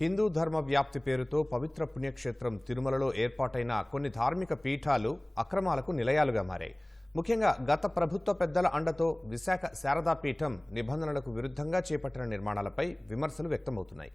హిందూ ధర్మ వ్యాప్తి పేరుతో పవిత్ర పుణ్యక్షేత్రం తిరుమలలో ఏర్పాటైన కొన్ని ధార్మిక పీఠాలు అక్రమాలకు నిలయాలుగా మారాయి. ముఖ్యంగా గత ప్రభుత్వ పెద్దల అండతో విశాఖ శారదా పీఠం నిబంధనలకు విరుద్ధంగా చేపట్టిన నిర్మాణాలపై విమర్శలు వ్యక్తమవుతున్నాయి.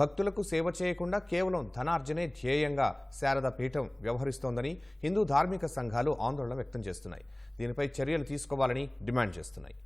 భక్తులకు సేవ చేయకుండా కేవలం ధనార్జనే ధ్యేయంగా శారదా పీఠం వ్యవహరిస్తోందని హిందూ ధార్మిక సంఘాలు ఆందోళన వ్యక్తం చేస్తున్నాయి. దీనిపై చర్యలు తీసుకోవాలని డిమాండ్ చేస్తున్నాయి.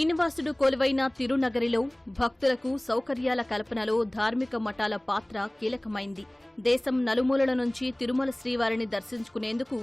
శ్రీనివాసుడు కొలువైన తిరునగరిలో భక్తులకు సౌకర్యాల కల్పనలో ధార్మిక మఠాల పాత్ర కీలకమైంది. దేశం నలుమూలల నుంచి తిరుమల శ్రీవారిని దర్శించుకునేందుకు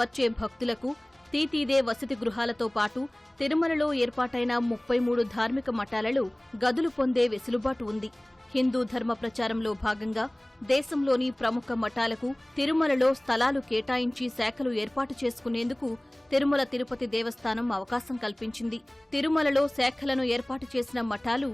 వచ్చే భక్తులకు తీతీదే వసతి గృహాలతో పాటు తిరుమలలో ఏర్పాటైన ముప్పై మూడు ధార్మిక మఠాలలో గదులు పొందే వెసులుబాటు ఉంది. హిందూ ధర్మ ప్రచారంలో భాగంగా దేశంలోని ప్రముఖ మఠాలకు తిరుమలలో స్థలాలు కేటాయించి శాఖలు ఏర్పాటు చేసుకునేందుకు తిరుమల తిరుపతి దేవస్థానం అవకాశం కల్పించింది. తిరుమలలో శాఖలను ఏర్పాటు చేసిన మఠాలు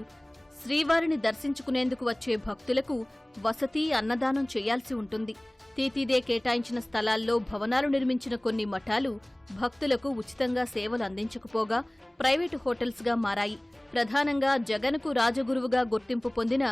శ్రీవారిని దర్శించుకునేందుకు వచ్చే భక్తులకు వసతి అన్నదానం చేయాల్సి ఉంటుంది. తీతీదే కేటాయించిన స్థలాల్లో భవనాలు నిర్మించిన కొన్ని మఠాలు భక్తులకు ఉచితంగా సేవలు అందించకపోగా ప్రైవేటు హోటల్స్గా మారాయి. ప్రధానంగా జగన్కు రాజగురువుగా గుర్తింపు పొందిన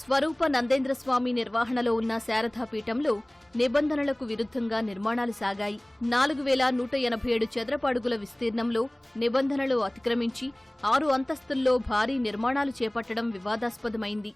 స్వరూప నందేంద్ర స్వామి నిర్వహణలో ఉన్న శారదా పీఠంలో నిబంధనలకు విరుద్ధంగా నిర్మాణాలు సాగాయి. నాలుగు వేల నూట ఎనభై ఏడు చదరపు అడుగుల విస్తీర్ణంలో నిబంధనలు అతిక్రమించి ఆరు అంతస్తుల్లో భారీ నిర్మాణాలు చేపట్టడం వివాదాస్పదమైంది.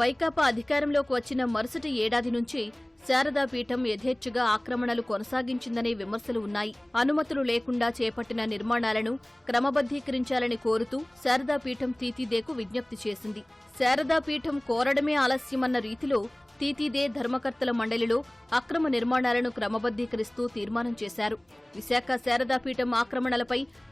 వైకాపా అధికారంలోకి వచ్చిన మరుసటి ఏడాది నుంచి శారదా పీఠం యథేచ్ఛగా ఆక్రమణలు కొనసాగించిందనే విమర్శలు ఉన్నాయి. అనుమతులు లేకుండా చేపట్టిన నిర్మాణాలను క్రమబద్దీకరించాలని కోరుతూ శారదా పీఠం తీతీదేకు విజ్ఞప్తి చేసింది. శారదా పీఠం కోరడమే ఆలస్యమన్న రీతిలో తీతీదే ధర్మకర్తల మండలిలో అక్రమ నిర్మాణాలను క్రమబద్దీకరిస్తూ తీర్మానం చేశారు. విశాఖ శారదాపీఠం ఆక్రమణలపై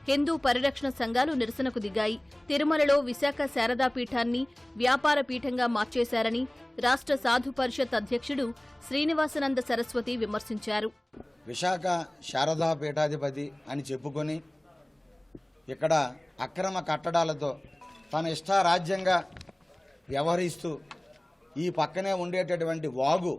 హిందూ పరిరక్షణ సంఘాలు నిరసనకు దిగాయి. తిరుమలలో విశాఖ శారదాపీఠాన్ని వ్యాపార పీఠంగా మార్చేశారని రాష్ట్ర సాధు పరిషత్ అధ్యక్షుడు శ్రీనివాసనంద సరస్వతి విమర్శించారు. విశాఖ శారదాపీఠాధిపతి అని చెప్పుకొని ఇక్కడ అక్రమ కట్టడాలతో తన ఇష్టారాజ్యంగా వ్యవహరిస్తూ ఈ పక్కనే ఉండేటటువంటి వాగు.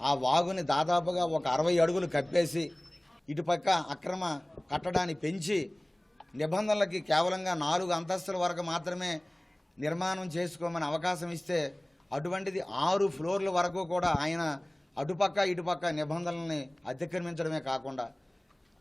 ఆ వాగుని దాదాపుగా ఒక అరవై అడుగులు కప్పేసి ఇటుపక్క అక్రమ కట్టడాన్ని పెంచి నిబంధనలకి కేవలంగా నాలుగు అంతస్తుల వరకు మాత్రమే నిర్మాణం చేసుకోమని అవకాశం ఇస్తే అటువంటిది ఆరు ఫ్లోర్ల వరకు కూడా ఆయన అటుపక్క ఇటుపక్క నిబంధనల్ని అతిక్రమించడమే కాకుండా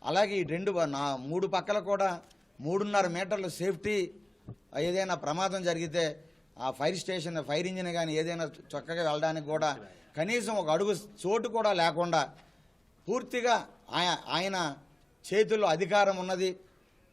అలాగే ఈ రెండు నా మూడు పక్కల కూడా మూడున్నర మీటర్లు సేఫ్టీ ఏదైనా ప్రమాదం జరిగితే ఆ ఫైర్ స్టేషన్ ఫైర్ ఇంజిన్ కానీ ఏదైనా చక్కగా వెళ్ళడానికి కూడా కనీసం ఒక అడుగు చోటు కూడా లేకుండా పూర్తిగా ఆయ- ఆయన చేతుల్లో అధికారం ఉన్నది.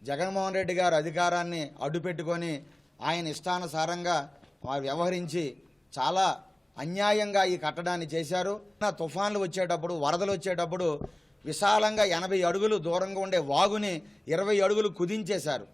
జగన్మోహన్ రెడ్డి గారు అధికారాన్ని అడ్డుపెట్టుకొని ఆయన ఇష్టానుసారంగా వ్యవహరించి చాలా అన్యాయంగా ఈ కట్టడాన్ని చేశారు. నా తుఫాన్లు వచ్చేటప్పుడు వరదలు వచ్చేటప్పుడు విశాలంగా ఎనభై అడుగులు దూరంగా ఉండే వాగుని ఇరవై అడుగులు కుదించేశారు.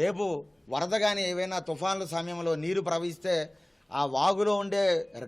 రేపు వరద కానీ ఏవైనా తుఫాన్ల సమయంలో నీరు ప్రవహిస్తే ఆ వాగులో ఉండే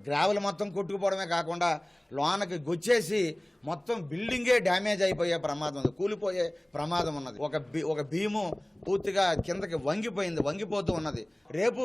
గ్రావెల్ మొత్తం కొట్టుకుపోవడమే కాకుండా లోనకి గుచ్చేసి మొత్తం బిల్డింగే డ్యామేజ్ అయిపోయే ప్రమాదం ఉంది. కూలిపోయే ప్రమాదం ఉన్నది. ఒక ఒక భీము పూర్తిగా కిందకి వంగిపోయింది వంగిపోతూ ఉన్నది. రేపు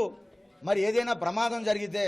మరి ఏదైనా ప్రమాదం జరిగితే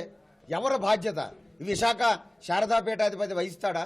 ఎవరు బాధ్యత? ఈ విశాఖ శారదాపీఠాధిపతి వహిస్తాడా?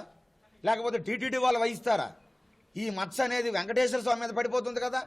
లేకపోతే టీటీడీ వాళ్ళు వహిస్తారా? ఈ మత్స అనేది వెంకటేశ్వర స్వామి మీద పడిపోతుంది కదా.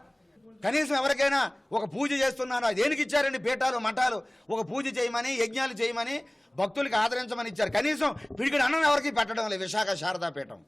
కనీసం ఎవరికైనా ఒక పూజ చేస్తున్నారా దేనికి ఇచ్చారండి? పీఠాలు మఠాలు? ఒక పూజ చేయమని యజ్ఞాలు చేయమని భక్తులకి ఆదరించమని ఇచ్చారు. కనీసం పిడికిడి అన్నం ఎవరికి పెట్టడం లేదు. విశాఖ శారదాపీఠం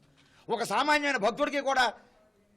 ఒక సామాన్యమైన భక్తుడికి కూడా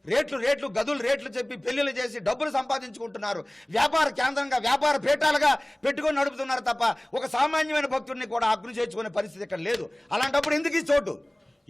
రేట్లు రేట్లు గదులు రేట్లు చెప్పి పెళ్ళిళ్ళు చేసి డబ్బులు సంపాదించుకుంటున్నారు. వ్యాపార కేంద్రంగా వ్యాపార పీఠాలుగా పెట్టుకొని నడుపుతున్నారు తప్ప ఒక సామాన్యమైన భక్తుడిని కూడా అగ్ని చేర్చుకునే పరిస్థితి ఇక్కడ లేదు. అలాంటప్పుడు ఎందుకు ఈ చోటు?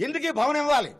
ఎందుకు ఈ భవనం ఇవ్వాలి?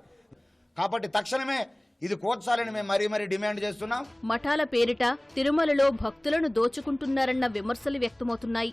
కాబట్టి తక్షణమే ఇది కూర్చాలని మేము మరీ మరీ డిమాండ్ చేస్తున్నాం. మఠాల పేరిట తిరుమలలో భక్తులను దోచుకుంటున్నారన్న విమర్శలు వ్యక్తమవుతున్నాయి.